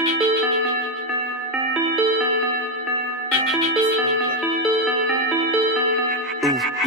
Ouh,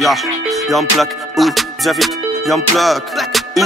ya, yeah. y'a un plaque, ouh, David, y'a un plaque, ouh,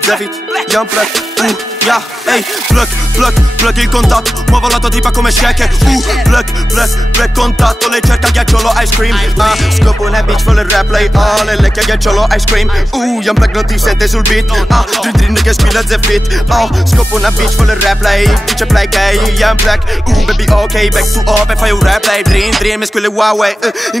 David, y'a un plaque. Oeh, ja, ehi, plug, plug, plug il contatto, muovo la tua tipa come shake, uh, plug, plug, plug contatto, lei cerca ghiacciolo ice cream, ah, scopo una bitch full rap, lei ha le lecchie ghiacciolo ice cream, uh, Jan Plek non ti sente sul beat, ah, drin drin che squilla Zevit, oh, scopo una bitch full rap, lei. Dice play gay, Jan Plek, uh, baby ok, back to up e fai un rap, lei. Drin drin, mi squille Huawei, uh, in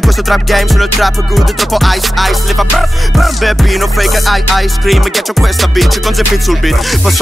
questo trap game solo il trap good, troppo ice, ice, le fa brr, brr, baby, no fake I ice cream, ghiaccio questa bitch con Zevit sul beat,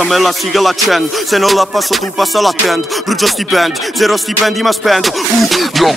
passami la sigla l'accendo Se non la passo tu passa l'attend Brucio stipendi, zero stipendi ma spendo. Uh.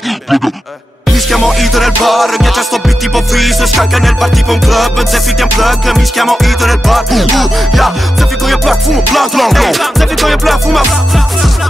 Mischiamo Ito nel bar, ghiaccia sto beat tipo freeze Scanca nel bar tipo un club, Zeffi ti unplug Mischiamo Ito nel bar, uh, yeah Zeffi con il plug, fumo blunt, hey. Zeffi con il plug, fuma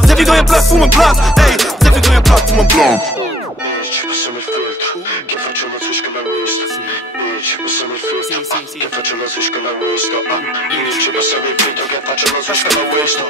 Zeffi con il plug, fumo blunt, hey. Zeffi con il plug, fumo blunt Bitch, passami il filtro Che faccio la switch con la wrist Bitch, passami il filtro Che faccio la switch con la wrist Bitch, passami il filtro Che faccio switch con la wrist uh,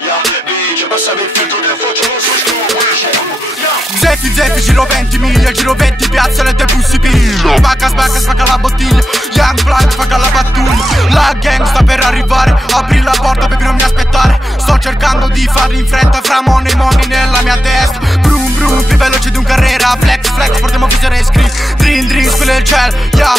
Yeah, bitch, passami il filtro Che faccio con la wrist Yeah. Zeffi, Zeffi, giro 20 miglia, giro 20 piazza, le te bussi pillo Spacca, spacca, spacca la bottiglia. Young Black, spacca la pattuglia La gang sta per arrivare. Apri la porta, baby non mi aspettare. Sto cercando di farli in fretta Fra money, money nella mia testa. Brum, brum, più veloce di un carrera Flex, flex, portiamo visore e screen Drin, drin, squilla il cielo Yeah,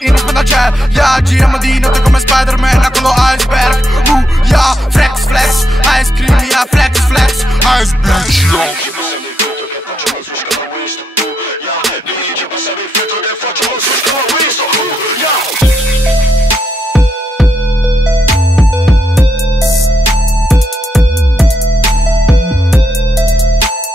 in risposta al cielo Yeah, giriamo di notte come Spider ass bitch.